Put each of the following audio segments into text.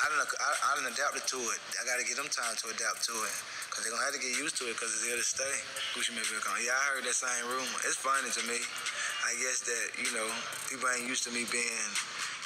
I done, I, I adapted to it. I got to give them time to adapt to it. Because they're going to have to get used to it because it's here to stay. Gucci will come. Yeah, I heard that same rumor. It's funny to me. I guess that, you know, people ain't used to me being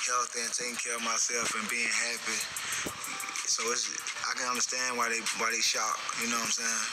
healthy and taking care of myself and being happy. So it's, I can understand why they why they shocked. You know what I'm saying?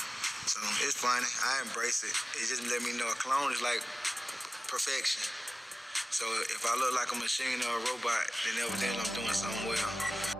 So it's funny. I embrace it. It just let me know a clone is like perfection. So if I look like a machine or a robot, then everything I'm doing something well.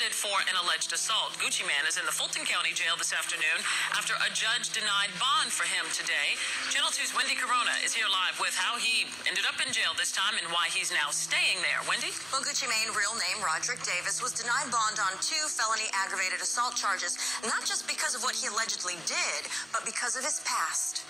Arrested for an alleged assault. Gucci Mane is in the Fulton County Jail this afternoon after a judge denied bond for him today. Channel 2's Wendy Corona is here live with how he ended up in jail this time and why he's now staying there. Wendy? Well, Gucci Mane, real name Roderick Davis, was denied bond on two felony aggravated assault charges, not just because of what he allegedly did, but because of his past.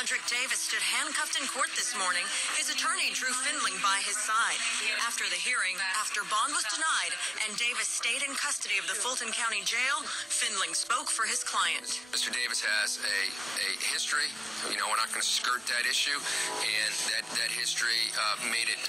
Roderick Davis stood handcuffed in court this morning. His attorney, Drew Findling, by his side. After the hearing, after bond was denied and Davis stayed in custody of the Fulton County Jail, Findling spoke for his client. Mr. Davis has a, a history. You know, we're not going to skirt that issue, and that, that history uh, made it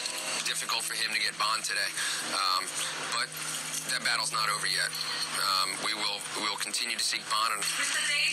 difficult for him to get bond today. Um, but that battle's not over yet. Um, we will we will continue to seek bond. And Mr. Davis,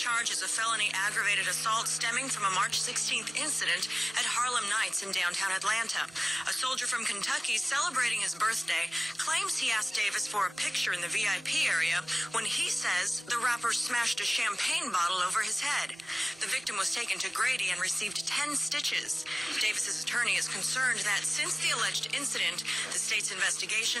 Charges of felony aggravated assault stemming from a March 16th incident at Harlem Nights in downtown Atlanta. A soldier from Kentucky celebrating his birthday claims he asked Davis for a picture in the VIP area when he says the rapper smashed a champagne bottle over his head. The victim was taken to Grady and received 10 stitches. Davis's attorney is concerned that since the alleged incident, the state's investigation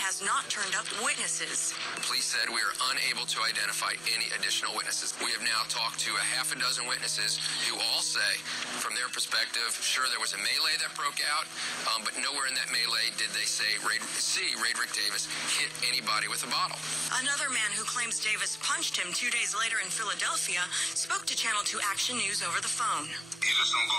has not turned up witnesses. police said we are unable to identify any additional witnesses. We have now talked to a half a dozen witnesses who all say, from their perspective, sure there was a melee that broke out, um, but nowhere in that melee did they say Ray, see Radrick Davis hit anybody with a bottle. Another man who claims Davis punched him two days later in Philadelphia spoke to Channel 2 Action News over the phone. You just don't go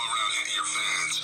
around hitting your fans.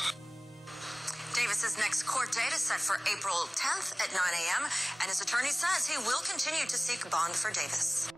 Davis's next court date is set for April 10th at 9 a.m., and his attorney says he will continue to seek bond for Davis.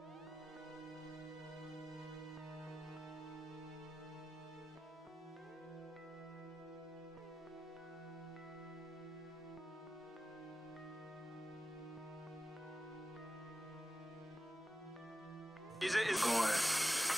Is it is going?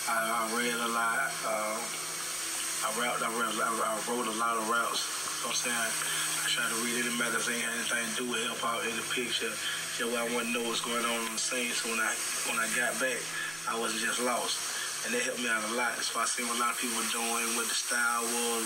I, I read a lot. Uh, I rapped. I, read, I, wrote a lot of routes. You know what I'm saying? I tried to read any magazine, anything to do with hip hop, any picture. Just where I want to know what's going on on the scene. So when I when I got back, I wasn't just lost, and that helped me out a lot. So I seen what a lot of people doing, what the style was,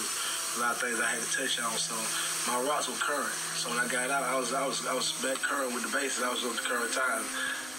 a lot of things I had to touch on. So my rocks were current. So when I got out, I was I was I was back current with the bases. I was on the current time.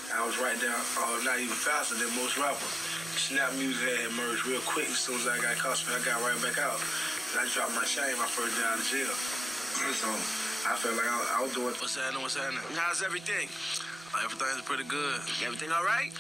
I was right down, uh, not even faster than most rappers. Snap music had emerged real quick. As soon as I got custody, I got right back out. And I dropped my shame my first day out of jail. So I felt like I, I was doing. What's happening? What's happening? How's everything? Everything's pretty good. Everything all right?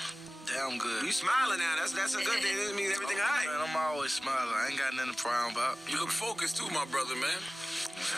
Damn good. You smiling now. That's that's a good thing. That means everything all right. Man, I'm always smiling. I ain't got nothing to frown about. You look focused too, my brother, man.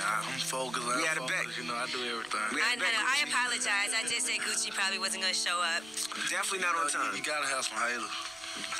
I'm focused. I'm We had a bet. You know, I do everything. I, I, had a bet, know, I apologize. I did say Gucci probably wasn't going to show up. Definitely not on time. You gotta have some haters.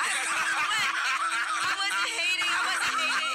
I, I wasn't hating. I wasn't hating.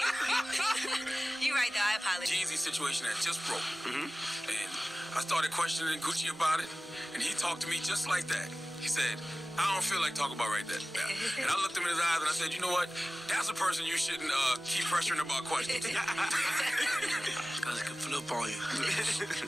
You're right, though. I apologize. Jeezy situation had just broke. Mm-hmm. And I started questioning Gucci about it, and he talked to me just like that. He said, I don't feel like talking about right that now. And I looked him in his eyes and I said, you know what? That's a person you shouldn't uh, keep pressuring about questions. Because it can flip on you.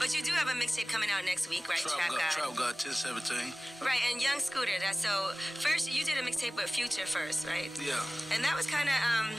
But you do have a mixtape coming out next week, right? Trap God, God. Trap God 1017. Right, and Young Scooter. That so first you did a mixtape with Future first, right? Yeah. And that was kind of um,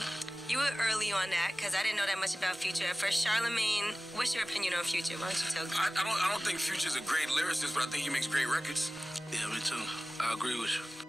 you were early on that because I didn't know that much about Future at first. Charlemagne, what's your opinion on Future? Why don't you tell? I, I don't I don't think Future's a great lyricist, but I think he makes great records. Yeah, me too. I agree with you.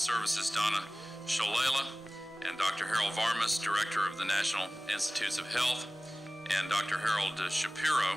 Services Donna Shalala and Dr. Harold Varmus, Director of the National Institutes of Health, and Dr. Harold Shapiro,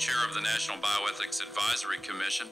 Chair of the National Bioethics Advisory Commission,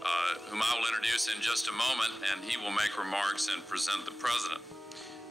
uh, whom I will introduce in just a moment, and he will make remarks and present the President.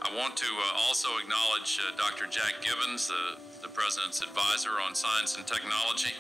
I want to uh, also acknowledge uh, Dr. Jack Gibbons, the, the President's advisor on science and technology,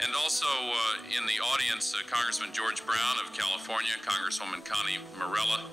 and also uh, in the audience, uh, Congressman George Brown of California, Congresswoman Connie Morella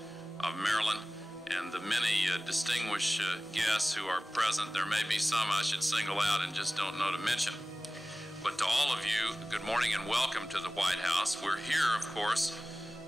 of Maryland, and the many uh, distinguished uh, guests who are present. There may be some I should single out and just don't know to mention. But to all of you, good morning and welcome to the White House. We're here, of course,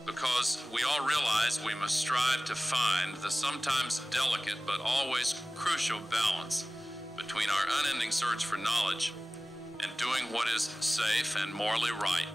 because we all realize we must strive to find the sometimes delicate but always crucial balance between our unending search for knowledge and doing what is safe and morally right.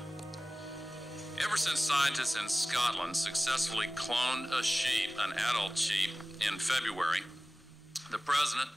Ever since scientists in Scotland successfully cloned a sheep, an adult sheep, in February, the President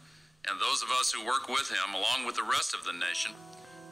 and those of us who work with him, along with the rest of the nation,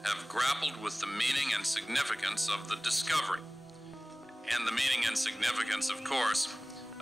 have grappled with the meaning and significance of the discovery. And the meaning and significance, of course,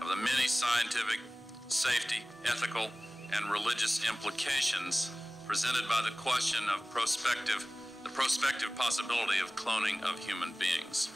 of the many scientific, safety, ethical, and religious implications presented by the question of prospective, the prospective possibility of cloning of human beings.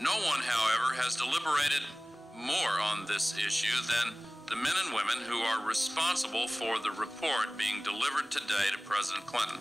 No one, however, has deliberated more on this issue than the men and women who are responsible for the report being delivered today to President Clinton,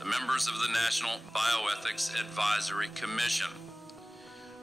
the members of the National Bioethics Advisory Commission.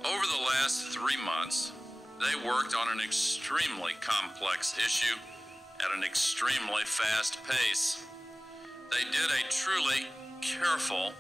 Over the last three months, they worked on an extremely complex issue at an extremely fast pace. They did a truly careful,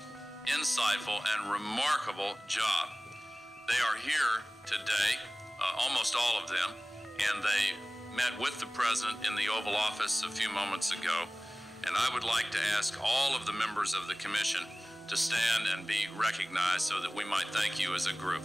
insightful, and remarkable job. They are here today, uh, almost all of them, and they met with the President in the Oval Office a few moments ago. And I would like to ask all of the members of the Commission to stand and be recognized so that we might thank you as a group.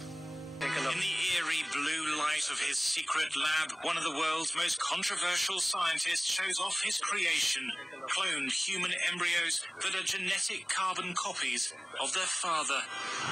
In the eerie blue light of his secret lab, one of the world's most controversial scientists shows off his creation cloned human embryos that are genetic carbon copies of their father.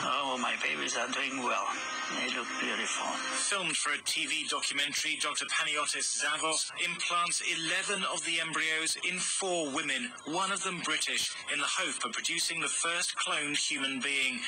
Oh, my babies are doing well. They look beautiful. Filmed for a TV documentary, Dr. Panayiotis Zavos implants 11 of the embryos in four women, one of them British, in the hope of producing the first cloned human being.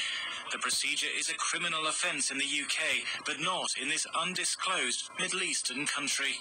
The procedure is a criminal offence in the UK, but not in this undisclosed Middle Eastern country.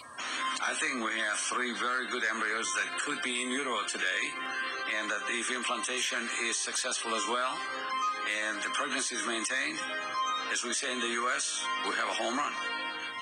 I think we have three very good embryos that could be in utero today, and that if implantation is successful as well, and the pregnancy is maintained, as we say in the US, we have a home run.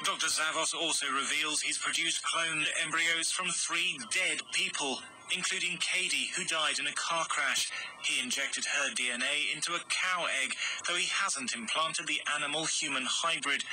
Dr. Zavos also reveals he's produced cloned embryos from three dead people, including Katie, who died in a car crash. He injected her DNA into a cow egg, though he hasn't implanted the animal human hybrid.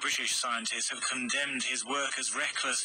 British scientists have condemned his work as reckless.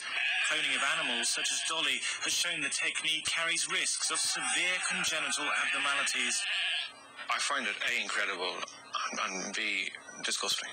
Cloning of animals, such as Dolly, has shown the technique carries risks of severe congenital abnormalities. I find it A, incredible, and, B, disgusting,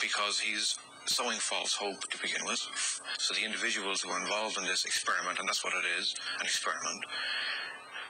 because he's sowing false hope to begin with. So the individuals who are involved in this experiment, and that's what it is, an experiment,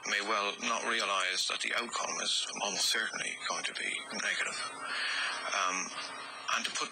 may well not realize that the outcome is almost certainly going to be negative. Um, and to put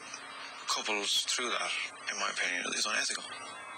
couples through that, in my opinion, is unethical.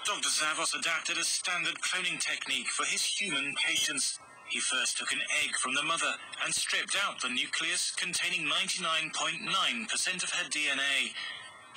Dr. Zavos adapted a standard cloning technique for his human patients. He first took an egg from the mother and stripped out the nucleus containing 99.9% of her DNA.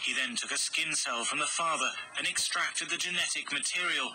He then took a skin cell from the father and extracted the genetic material.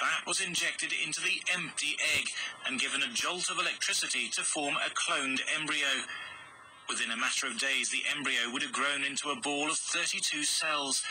That was injected into the empty egg and given a jolt of electricity to form a cloned embryo. Within a matter of days, the embryo would have grown into a ball of 32 cells,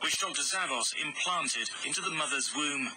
which Dr. Zavos implanted into the mother's womb.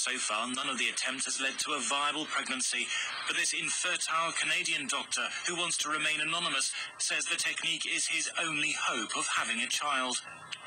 So far, none of the attempts has led to a viable pregnancy, but this infertile Canadian doctor, who wants to remain anonymous, says the technique is his only hope of having a child.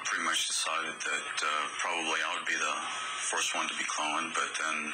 Pretty much decided that uh, probably I would be the first one to be cloned, but then,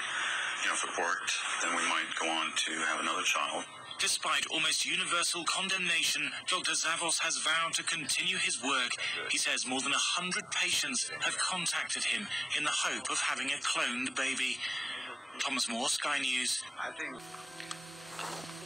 you know, if it worked, then we might go on to have another child. Despite almost universal condemnation, Dr. Zavos has vowed to continue his work. He says more than a hundred patients have contacted him in the hope of having a cloned baby. Thomas Moore, Sky News. I think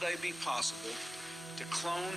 they be possible to clone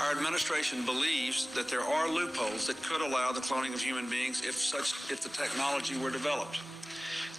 Our administration believes that there are loopholes that could allow the cloning of human beings if such if the technology were developed.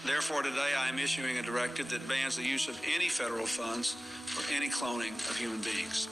Therefore, today I am issuing a directive that bans the use of any federal funds for any cloning of human beings.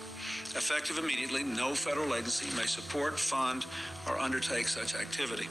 Effective immediately, no federal agency may support, fund, or undertake such activity.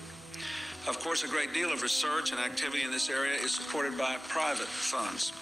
Of course, a great deal of research and activity in this area is supported by private funds.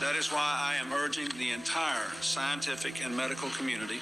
That is why I am urging the entire scientific and medical community,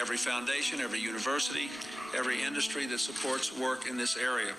every foundation, every university, every industry that supports work in this area,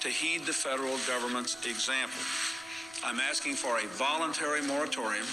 to heed the federal government's example. I'm asking for a voluntary moratorium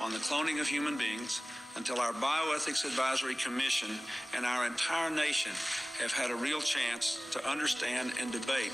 on the cloning of human beings until our Bioethics Advisory Commission and our entire nation have had a real chance to understand and debate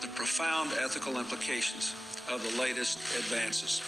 the profound ethical implications of the latest advances.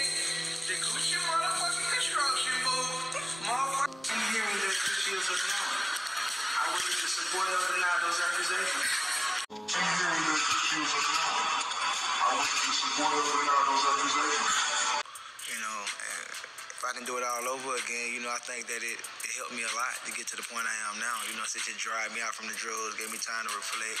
Time to reflect.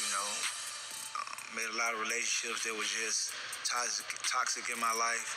You know, uh, made a lot of relationships that were just toxic, toxic in my life.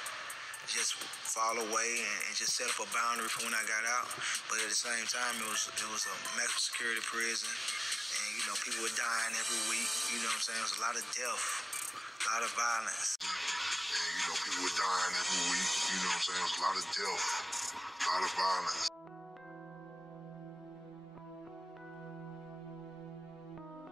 Just fall away and, and just set up a boundary for when I got out. But at the same time, it was it was a maximum security prison, and you know, people were dying every week. You know what I'm saying? It was a lot of death, a lot of violence. And, you know, people were dying every week. You know what I'm saying? It was a lot of death, a lot of violence.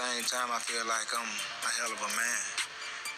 Same time, I feel like I'm a hell of a man.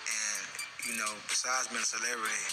And, you know, besides being a celebrity,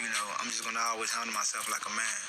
you know, I'm just gonna always handle myself like a man.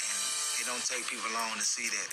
And it don't take people long to see that.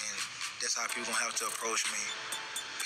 And that's how people gonna have to approach me,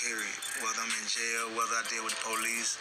period. Whether I'm in jail, whether I deal with the police,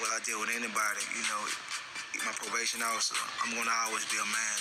whether I deal with anybody, you know, my probation officer, I'm gonna always be a man.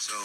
So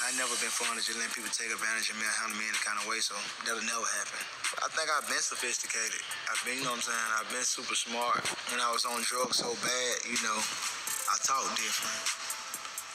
I never been fond of just letting people take advantage of me or handle me any kind of way, so that'll never happen. I think I've been sophisticated. I've been, you know what I'm saying? I've been super smart. When I was on drugs so bad, you know, I talk different.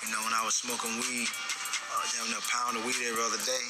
You know, when I was smoking weed, uh, damn near a pound of weed every other day,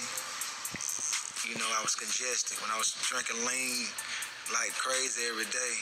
you know, I was congested. When I was drinking lean like crazy every day,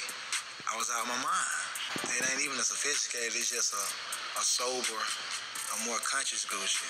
I was out of my mind. it ain't even a sophisticated. It's just a, a sober, a more conscious Gucci.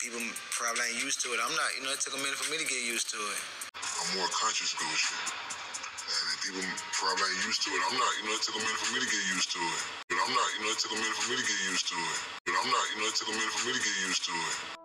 People probably ain't used to it. I'm not. You know, it took a minute for me to get used to it. I'm more conscious Gucci. And people probably ain't used to it. I'm not. You know, it took a minute for me to get used to it. But I'm not. You know, it took a minute for me to get used to it. But I'm not. You know, it took a minute for me to get used to it.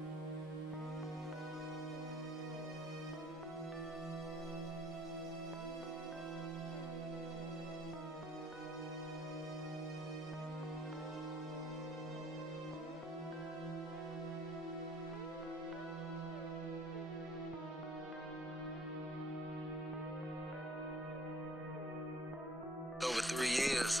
Three years,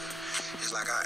it's like I,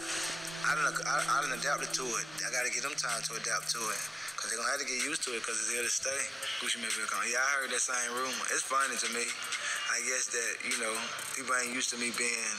I done, I, I done adapted to it. I got to give them time to adapt to it. Because they're to have to get used to it because it's here to stay. Gucci Mane Yeah, I heard that same rumor. It's funny to me. I guess that, you know, people ain't used to me being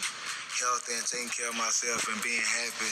healthy and taking care of myself and being happy.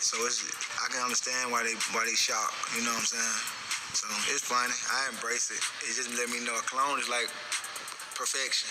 So it's, I can understand why they why they shocked. You know what I'm saying? So it's funny. I embrace it. It just let me know a clone is like perfection.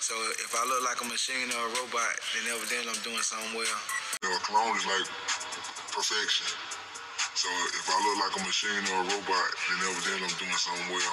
So if I look like a machine or a robot, then evidently I'm doing something well. You know, a clone is like perfection. So if I look like a machine or a robot, then evidently I'm doing something well.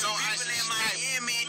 so people in Miami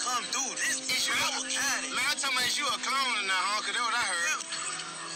come through. This is Broward County. Man, I'm talking about you a clone now, huh? Cause that's what I heard.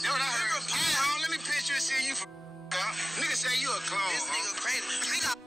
That's what I heard. Hey, home, let me picture and see you for Nigga say you a clone. This nigga crazy. Got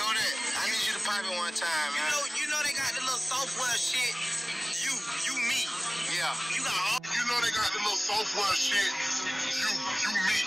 Go there. I need you to pop it one time, You man. know, you know they got the little software shit. You, you, me. Yeah. You got all. You know they got the little software shit. You, you, me.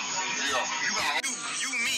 Yeah. You got all. You, you, me.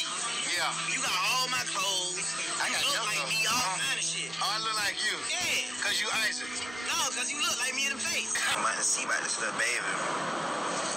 Yeah. You got all my clothes. I got you look like clothes. me, all Uh-huh. kind of shit. Oh, I look like you. Yeah. Cause you Isaac. No, cause you look like me in the face. I'm about to see about this little baby.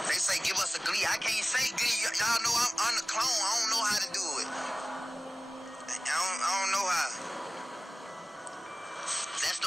They say give us a glee. I can't say glee. Y- y'all know I'm, I'm the clone. I don't know how to do it.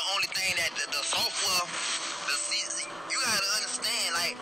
The only thing that the, the software, the se- you gotta understand, like,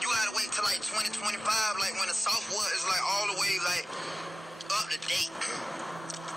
you gotta wait till like 2025, like when the software is like all the way like up to date.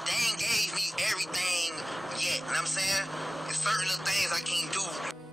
They ain't gave me everything yet, you know what I'm saying? There's certain little things I can't do.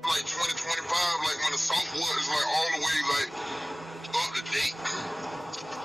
like 2025, like when the software is like all the way like up to date.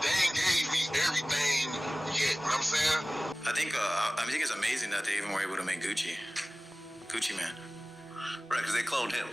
They ain't gave me everything yet. You know what I'm saying? I think uh, I think it's amazing that they even were able to make Gucci, Gucci Mane. Right, because they cloned him.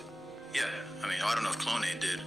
Yeah, I mean I don't know if Clone did.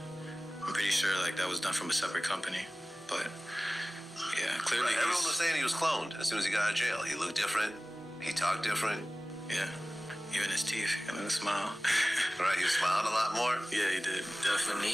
I'm pretty sure like that was done from a separate company, but yeah, clearly Right, everyone he's- was saying he was cloned as soon as he got out of jail. He looked different. He talked different. Yeah, even his teeth, and a smile. Right, he was smiling a lot more. Yeah, he did. Definitely.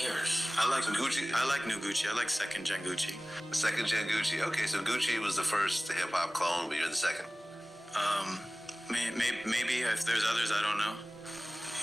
I like Gucci. I like new Gucci. I like second gen Gucci. Second gen Gucci. Okay, so Gucci was the first hip hop clone, but you're the second. Um, may, may, maybe if there's others, I don't know.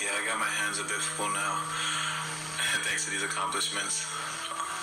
Yeah, I got my hands a bit full now, thanks to these accomplishments.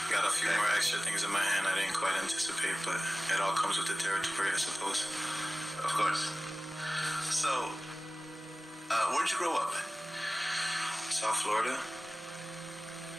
Got a few more extra things in my hand I didn't quite anticipate, but it all comes with the territory, I suppose. Of course. So, uh, where'd you grow up? South Florida.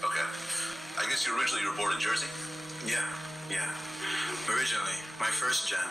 Okay. I guess you originally you were born in Jersey. Yeah, yeah. Originally, my first gen.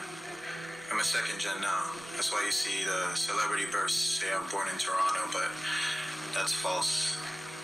I'm a second gen now. That's why you see the celebrity bursts say I'm born in Toronto, but that's false.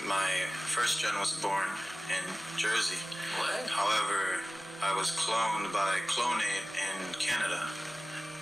My first gen was born in Jersey. What? However, I was cloned by Clonaid in Canada.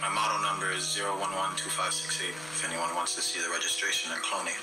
My model number is 0112568 if anyone wants to see the registration at Clonaid.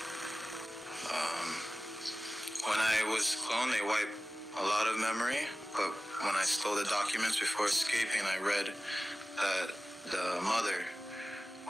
Um, when I was cloned, they wiped a lot of memory, but when I stole the documents before escaping, I read that the mother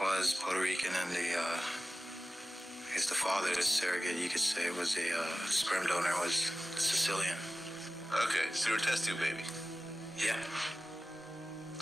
was Puerto Rican and the, uh, I guess the father, the surrogate, you could say, was a uh, sperm donor, was Sicilian. Okay, so you were test tube baby. Yeah.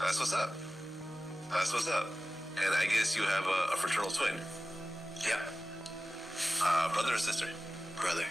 That's what's up. That's what's up. And I guess you have a, a fraternal twin. Yeah. Uh, brother or sister? Brother.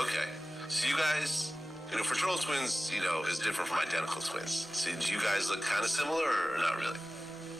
Okay. So you guys, you know, fraternal twins, you know, is different from identical twins. So do you guys look kind of similar or not really?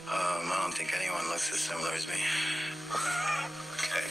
Um, I don't think anyone looks as similar as me. okay.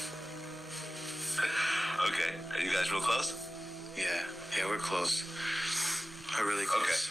Okay. Are you guys real close? Yeah, yeah, we're close. We're really close. Okay.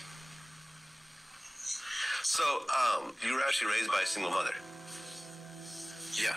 So, um, you were actually raised by a single mother. Yeah,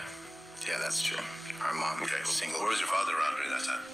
yeah, that's true. Our mom Okay. was single. Where was your father around during that time?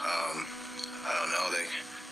Um, I don't know. They,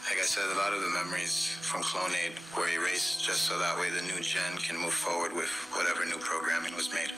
like I said, a lot of the memories from Clonaid were erased just so that way the new gen can move forward with whatever new programming was made.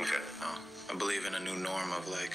Okay. No, I believe in a new norm of like,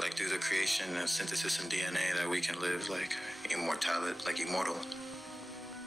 like through the creation and synthesis and DNA that we can live like immortality, like immortal,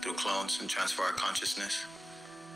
through clones and transfer our consciousness.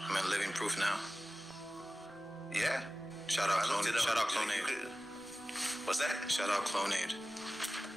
I'm in living proof now. Yeah. Shout out Clonaid. Shout out Clonaid. What's that? Shout out Clonaid.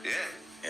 Yeah.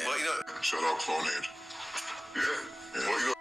Well, you know. Shout out Clonaid. Yeah. Well, you know.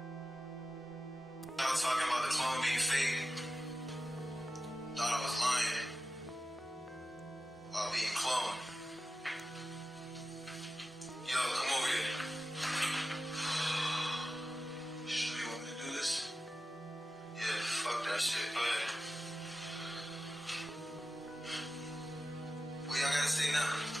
Say nothing.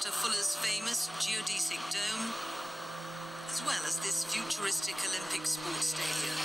To Fuller's famous geodesic dome, as well as this futuristic Olympic sports stadium.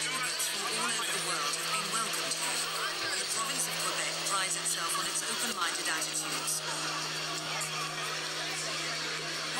Immigrants from all over the world have been welcomed here, the province of Quebec prides itself on its open-minded attitudes.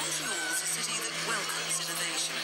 Montreal is a city that welcomes innovation,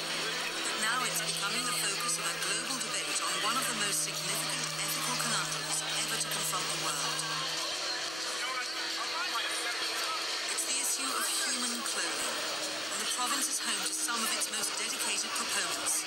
but now it's becoming the focus of a global debate on one of the most significant ethical conundrums ever to confront the world. And province is home to some of its most dedicated proponents.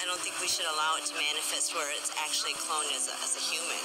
I don't think we should allow it to manifest where it's actually cloned as a, as a human.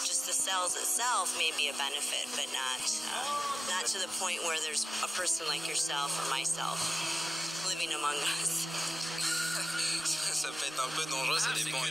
Just the cells itself may be a benefit, but not uh, not to the point where there's a person like yourself or myself living among us. ça peut être un peu dangereux, ça dépend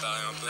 me- ça me paraît un peu,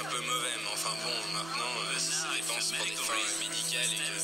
un peu mauvais, mais enfin bon, maintenant, euh, si ça dépense pour des fins médicales et que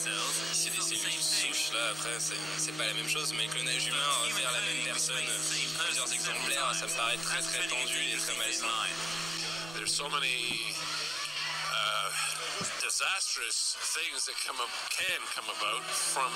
c'est des cellules souches, là, après, c'est c'est pas la même chose, mais le clonage humain, refaire la même personne, plusieurs exemplaires, ça me paraît très très tendu et très malsain. There's so many uh, disastrous things that come up, can come about from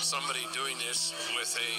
somebody doing this with a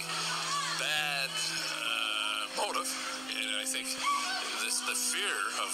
bad uh, motive. And I think. this the fear of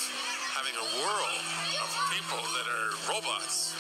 having a world of people that are robots.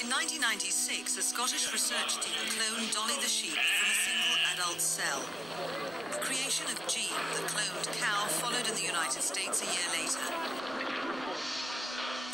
In 1996, a Scottish research team cloned Dolly the sheep from a single adult cell. The creation of Gene, the cloned cow, followed in the United States a year later.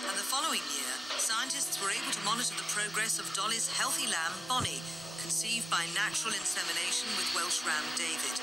And the following year, scientists were able to monitor the progress of Dolly's healthy lamb, Bonnie, conceived by natural insemination with Welsh ram David.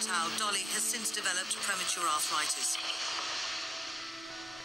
Dolly has since developed premature arthritis.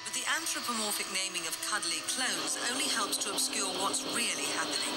But the anthropomorphic naming of cuddly clones only helps to obscure what's really happening.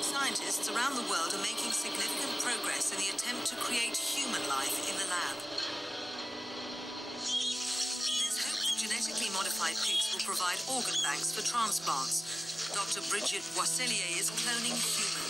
Scientists around the world are making significant progress in the attempt to create human life in the lab. There's hope that genetically modified pigs will provide organ banks for transplants. Dr. Brigitte Boisselier is cloning humans.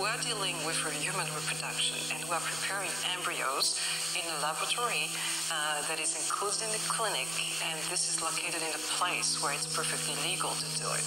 We're dealing with human reproduction and we're preparing embryos in a laboratory uh, that is included in the clinic, and this is located in a place where it's perfectly legal to do it.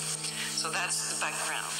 So that's the background.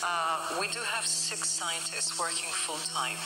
Uh, we do have six scientists working full time,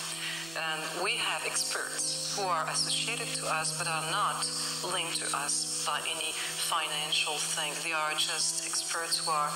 and we have experts who are associated to us but are not linked to us by any financial thing. They are just experts who are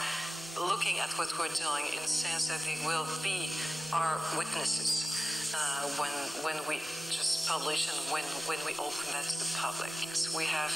looking at what we're doing in the sense that they will be our witnesses uh, when when we just publish and when when we open that to the public. So we have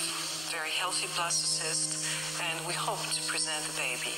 very healthy blastocyst, and we hope to present the baby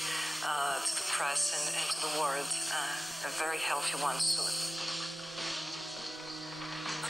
uh, to the press and, and to the world, uh, a very healthy one soon.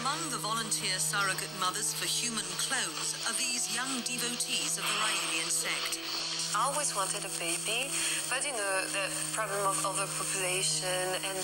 Among the volunteer surrogate mothers for human clones are these young devotees of the Raelian sect. I always wanted a baby, but you know the problem of overpopulation and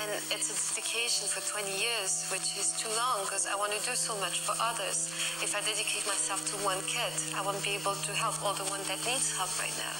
and it's a dedication for 20 years, which is too long because I want to do so much for others. If I dedicate myself to one kid, I won't be able to help all the one that needs help right now.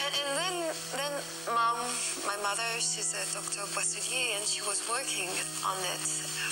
And, and then, then mom, my mother, she's a Dr. Boisselier, and she was working on it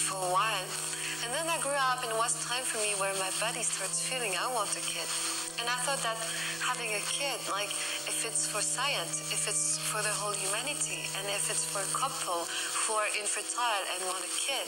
for a while. And then I grew up, and it was time for me where my body starts feeling I want a kid. And I thought that having a kid, like if it's for science, if it's for the whole humanity, and if it's for a couple who are infertile and want a kid,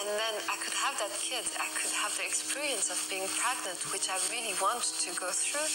and then I could have that kid, I could have the experience of being pregnant, which I really want to go through,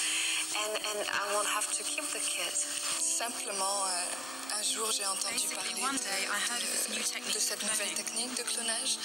and, and I won't have to keep the kid. Simplement, euh, un jour j'ai entendu parler de, de cette nouvelle technique de clonage.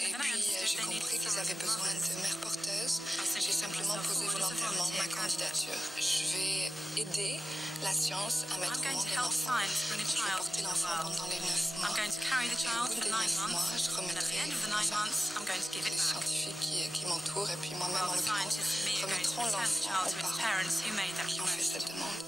Et puis euh, j'ai compris qu'ils avaient besoin de mères porteuses. J'ai simplement posé volontairement ma candidature. Je vais aider la la science à mettre au monde un enfant. Je vais porter l'enfant pendant les 9 mois. I'm going to carry the Et au child bout for des nine 9 mois, months. je And at the remettrai end of the nine months, I'm going to give it les back. scientifiques qui, qui m'entourent et puis moi-même en Well, the l'occurrence scientists, me, are going to remettront return the l'enfant child aux to its parents parents who made that qui ont fait request. cette demande.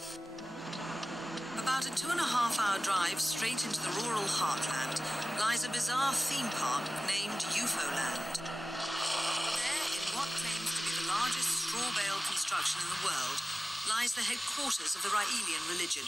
About a two and a half hour drive straight into the rural heartland lies a bizarre theme park named UFOland. There, in what claims to be the largest straw bale construction in the world, lies the headquarters of the Raelian religion.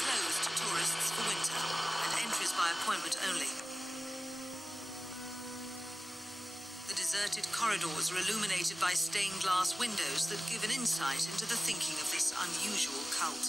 Closed to tourists for winter, and entries by appointment only. The deserted corridors are illuminated by stained glass windows that give an insight into the thinking of this unusual cult.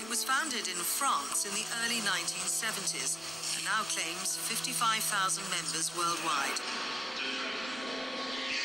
It was founded in France in the early 1970s and now claims 55,000 members worldwide.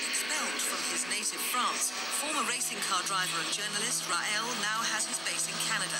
Expelled from his native France, former racing car driver and journalist Rael now has his base in Canada.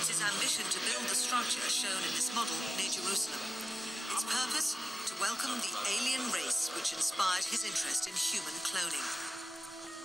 It's his ambition to build the structure shown in this model near Jerusalem. Its purpose? To welcome the alien race which inspired his interest in human cloning.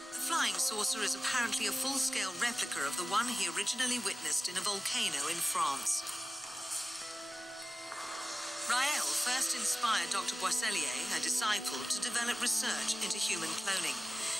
The flying saucer is apparently a full-scale replica of the one he originally witnessed in a volcano in France. Rael first inspired Dr. Boisselier, a disciple, to develop research into human cloning.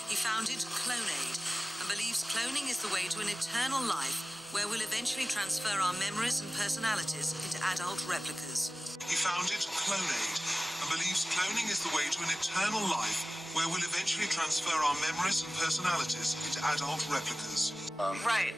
He founded Clonaid and believes cloning is the way to an eternal life where we'll eventually transfer our memories and personalities into adult replicas. He founded Clonaid and believes cloning is the way to an eternal life where we'll eventually transfer our memories and personalities into adult replicas. Um, right.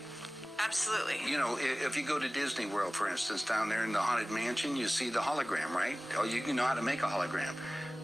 Absolutely. You know, if you go to Disney World, for instance, down there in the Haunted Mansion, you see the hologram, right? Oh, you, you know how to make a hologram.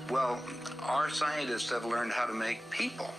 Well, our scientists have learned how to make people.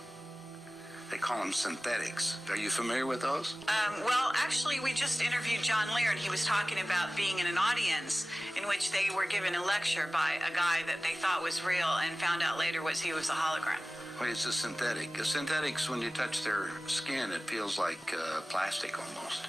They call them synthetics. Are you familiar with those? Um, well, actually, we just interviewed John Lear, and he was talking about being in an audience in which they were given a lecture by a guy that they thought was real, and found out later was he was a hologram. Well, it's a synthetic. A synthetics, when you touch their skin, it feels like uh, plastic almost.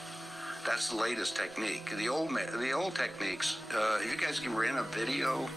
That's the latest technique. The old the old techniques. Uh, if you guys can rent a video,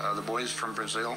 uh, the boys from Brazil,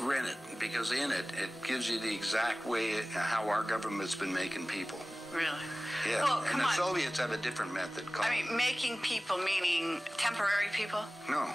rent it because in it it gives you the exact way how our government's been making people. Really? Yeah, Well, and the on. Soviets have a different method called I mean, making people meaning temporary people, no,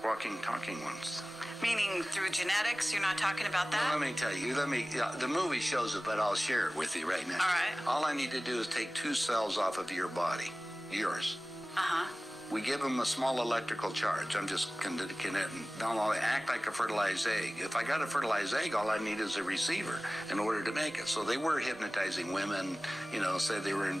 walking, talking ones. meaning through genetics. You're not talking about that. Well, let me tell you. Let me. Yeah, the movie shows it, but I'll share it with you right now. All right. All I need to do is take two cells off of your body, yours. Uh huh. We give them a small electrical charge. I'm just connecting. Don't act like a fertilized egg. If I got a fertilized egg, all I need is a receiver in order to make it. So they were hypnotizing women. You know, said they were in,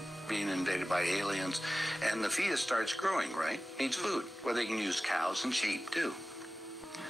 being invaded by aliens, and the fetus starts growing. Right? Needs food. Well, they can use cows and sheep too.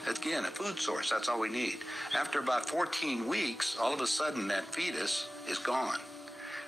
Again, a food source. That's all we need. After about 14 weeks, all of a sudden that fetus is gone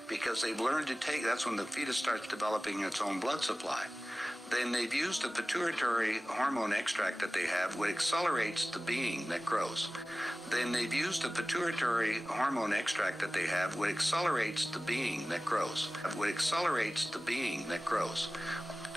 because they've learned to take. That's when the fetus starts developing its own blood supply. Then they've used a pituitary hormone extract that they have, which accelerates the being that grows. Then they've used a pituitary hormone extract that they have, which accelerates the being that grows. Which accelerates the being that grows.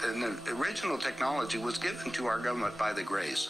And the original technology was given to our government by the Greys.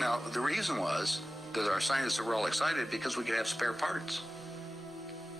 Now, the reason was that our scientists were all excited because we could have spare parts.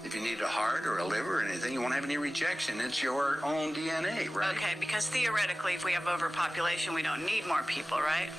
If you need a heart or a liver or anything, you won't have any rejection. It's your own DNA, right? Okay, because theoretically, if we have overpopulation, we don't need more people, right?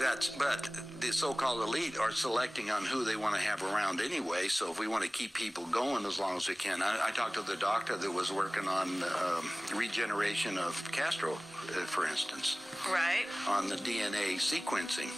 That's but the so-called elite are selecting on who they want to have around anyway. So if we want to keep people going as long as we can, I, I talked to the doctor that was working on um, regeneration of Castro, uh, for instance, Right. on the DNA sequencing,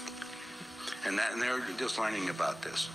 and that and they're just learning about this.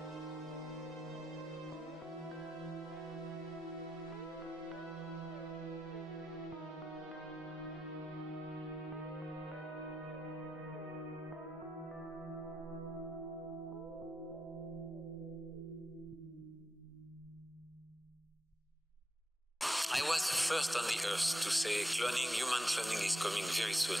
Was the first on the earth to say cloning, human cloning is coming very soon.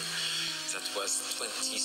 That was 28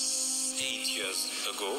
years ago.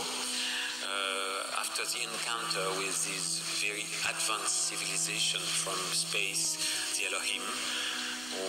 Uh, after the encounter with this very advanced civilization from space, the Elohim,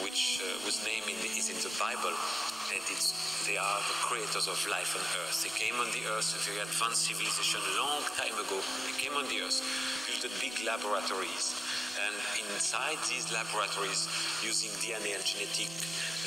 which uh, whose name in the, is in the Bible, and they are the creators of life on Earth. They came on the Earth, a very advanced civilization, a long time ago. They came on the Earth, built big laboratories, inside these laboratories, using DNA and genetic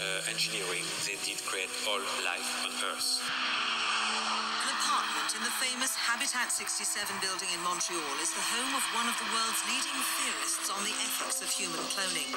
uh, engineering, they did create all life on Earth An apartment in the famous Habitat 67 building in Montreal is the home of one of the world's leading theorists on the ethics of human cloning.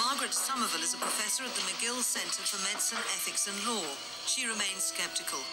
Margaret Somerville is a professor at the McGill Center for Medicine, Ethics and Law. She remains skeptical.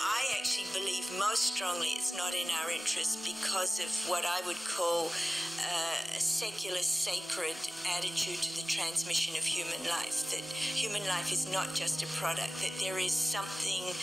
I actually believe most strongly it's not in our interest because of what I would call uh, a secular, sacred attitude to the transmission of human life. That human life is not just a product, that there is something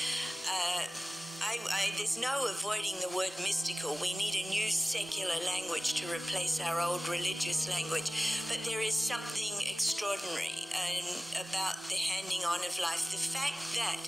uh, I, I, there's no avoiding the word mystical. We need a new secular language to replace our old religious language. But there is something extraordinary um, about the handing on of life. The fact that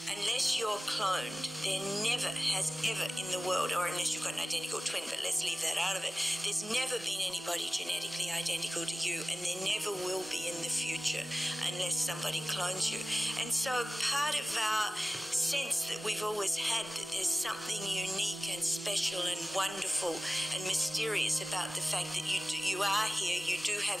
unless you're cloned, there never has ever in the world, or unless you've got an identical twin, but let's leave that out of it, there's never been anybody genetically identical to you, and there never will be in the future unless somebody clones you. And so part of our sense that we've always had that there's something unique and special and wonderful and mysterious about the fact that you do, you are here, you do have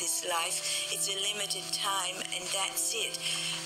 this life, it's a limited time, and that's it.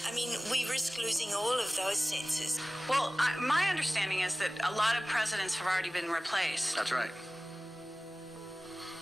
I mean, we risk losing all of those senses well, I, my understanding is that a lot of presidents have already been replaced. That's right.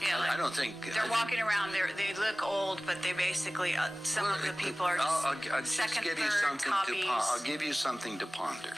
Yeah, like I don't think they're I walking think, around. They they look old, but they basically uh, some well, of the people are just I'll, I'll, I'll second, give third you something copies. to I'll give you something to ponder.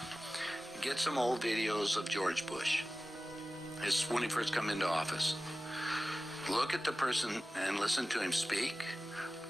Get some old videos of George Bush. His when he first come into office. Look at the person and listen to him speak.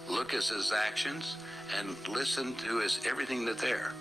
Look at his actions and listen to his everything that's there.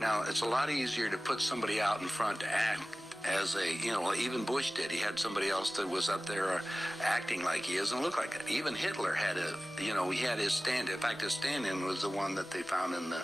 Now, it's a lot easier to put somebody out in front to act as a, you know, even Bush did. He had somebody else that was up there uh, acting like he is and look like it. Even Hitler had a, you know, he had his stand. In fact, his stand-in was the one that they found in the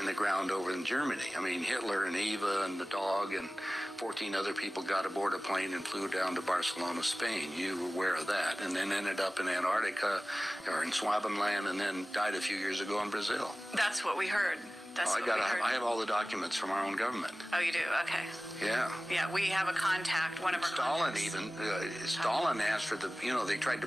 in the ground over in Germany. I mean, Hitler and Eva and the dog and 14 other people got aboard a plane and flew down to Barcelona, Spain. You were aware of that. And then ended up in Antarctica or in Swabenland and then died a few years ago in Brazil. That's what we heard. That's oh, I got. I have all the documents from our own government. Oh, you do? Okay. Yeah. Yeah, we have a contact. One of our Stalin contacts. even. Uh, Stalin asked for the. You know, they tried to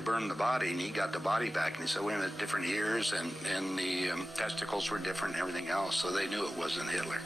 burn the body, and he got the body back, and he said, "Wait a minute, different ears, and and the um, testicles were different, and everything else." So they knew it wasn't Hitler.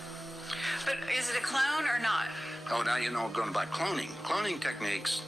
But is it a clone or not? Oh, now you know going about cloning. Cloning techniques.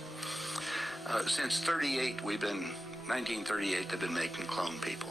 Uh, since 38, we've been 1938. They've been making clone people.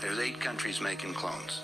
There's eight countries making clones.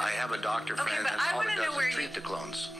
I have a doctor Okay, friend but that I all it does where is you- treat the clones.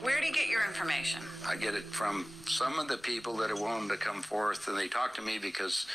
Where do you get your information? I get it from some of the people that are willing to come forth, and they talk to me because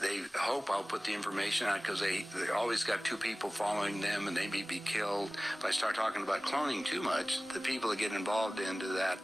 they hope I'll put the information out because they they always got two people following them, and they may be killed. If I start talking about cloning too much, the people that get involved into that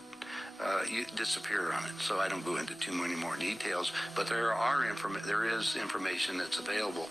uh, you disappear on it. So I don't go into too many more details. But there are inform- there is information that's available,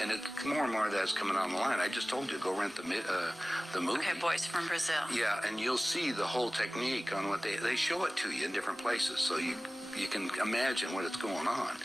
and it, more and more of that's coming on the line. I just told you go rent the uh, the movie. Okay, boys from Brazil. Yeah, and you'll see the whole technique on what they they show it to you in different places, so you you can imagine what it's going on.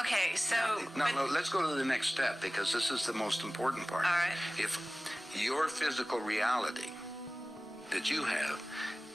Okay, so No, no, let's go to the next step because this is the most important part. All right. If your physical reality that you have,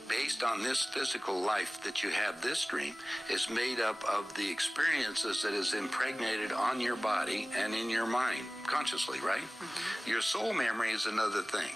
based on this physical life that you have, this dream, is made up of the experiences that is impregnated on your body and in your mind, consciously, right? Mm-hmm. Your soul memory is another thing.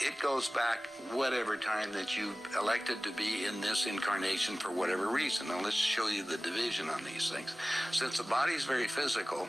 It goes back whatever time that you elected to be in this incarnation for whatever reason. Now let's show you the division on these things. Since the body is very physical,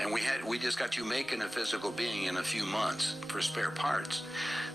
and we had we just got you making a physical being in a few months for spare parts.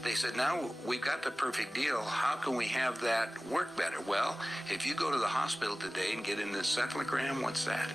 They said, now we've got the perfect deal. How can we have that work better? Well, if you go to the hospital today and get an encephalogram, what's that?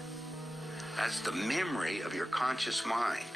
That's the memory of your conscious mind.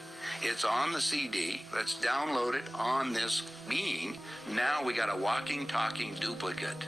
It's on the CD. Let's download it on this being. Now we got a walking, talking duplicate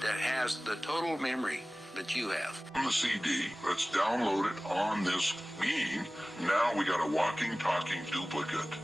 that has the total memory that you have. On the CD, let's download it on this being. Now we got a walking, talking duplicate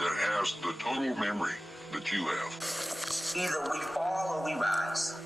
that has the total memory that you have. Either we fall or we rise.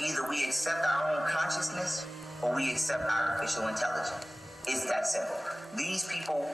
Either we accept our own consciousness or we accept artificial intelligence. It's that simple. These people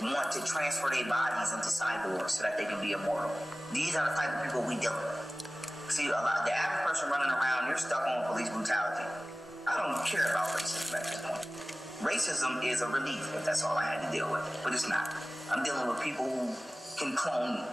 want to transfer their bodies into cyborgs so that they can be immortal. These are the type of people we deal with. See, a lot, the average person running around, you're stuck on police brutality. I don't care about racism at this point. Racism is a relief if that's all I had to deal with, but it's not. I'm dealing with people who can clone me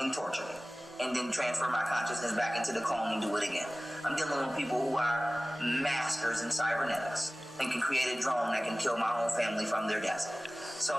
and torture me and then transfer my consciousness back into the clone and do it again. I'm dealing with people who are masters in cybernetics and can create a drone that can kill my whole family from their desk. So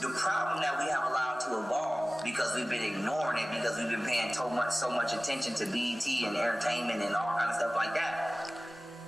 the problem that we have allowed to evolve because we've been ignoring it because we've been paying so much so much attention to BET and entertainment and all kind of stuff like that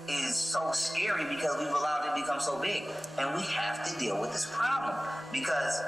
is so scary because we've allowed it to become so big. And we have to deal with this problem because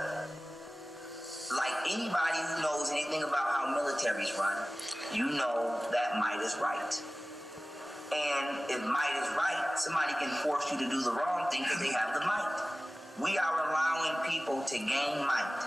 like anybody who knows anything about how militaries run, you know that might is right. And if might is right, somebody can force you to do the wrong thing because they have the might. We are allowing people to gain might,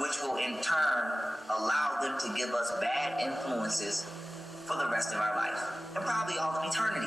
which will in turn allow them to give us bad influences for the rest of our life and probably all of eternity.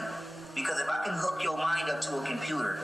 Because if I can hook your mind up to a computer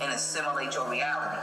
and assimilate your reality,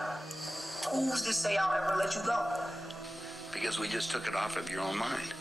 who's to say I'll ever let you go? Because we just took it off of your own mind.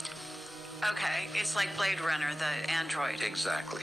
Okay, it's like Blade Runner, the android. Exactly.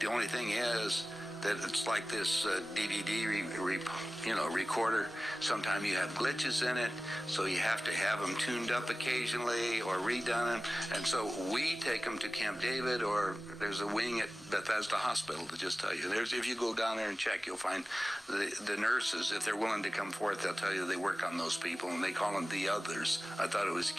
The only thing is that it's like this uh, DVD, re, re, you know, recorder. Sometimes you have glitches in it, so you have to have them tuned up occasionally or redone. them. And so we take them to Camp David, or there's a wing at Bethesda Hospital to just tell you. There's if you go down there and check, you'll find the the nurses, if they're willing to come forth, they'll tell you they work on those people, and they call them the others. I thought it was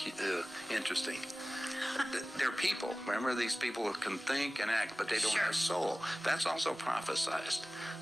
uh, interesting they're people. Remember, these people can think and act, but they don't have a soul. That's also prophesized.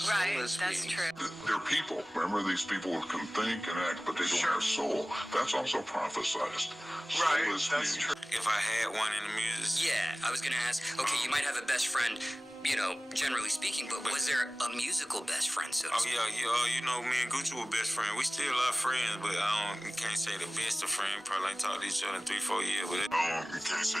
Right, Soulless that's beings. true. They're people. Remember, these people can think and act, but they don't have soul. That's also prophesized. Right, Soulless that's beings. true. If I had one in the music. Yeah, I was gonna ask. Okay, you might have a best friend, you know, generally speaking, but was there a musical best friend? So to Oh speak? yeah, yeah, uh, you know, me and Gucci were best friends. We still are friends, but I don't, can't say the best of friends. Probably ain't talked to each other in three, four years. But Um, you can't say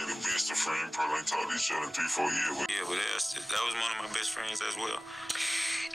the best of friends. Probably ain't talked to each other in three, four years. But yeah, but that's, that was one of my best friends as well.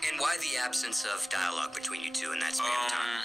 And why the absence of dialogue between you two in that span of time?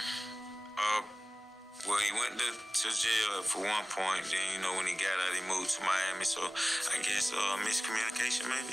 Uh, well, he went to, to jail for one point. Then, you know, when he got out, he moved to Miami. So I guess uh, miscommunication, maybe.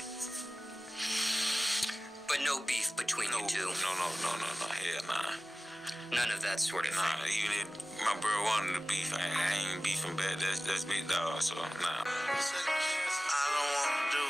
But no beef between you two. No, no, no, no, no. Hell nah. None of that sort of Nah, even if my bro wanted to beef, I, I ain't beefing back. That's that's big dog. So nah. I don't want to do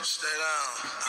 it. Stay down.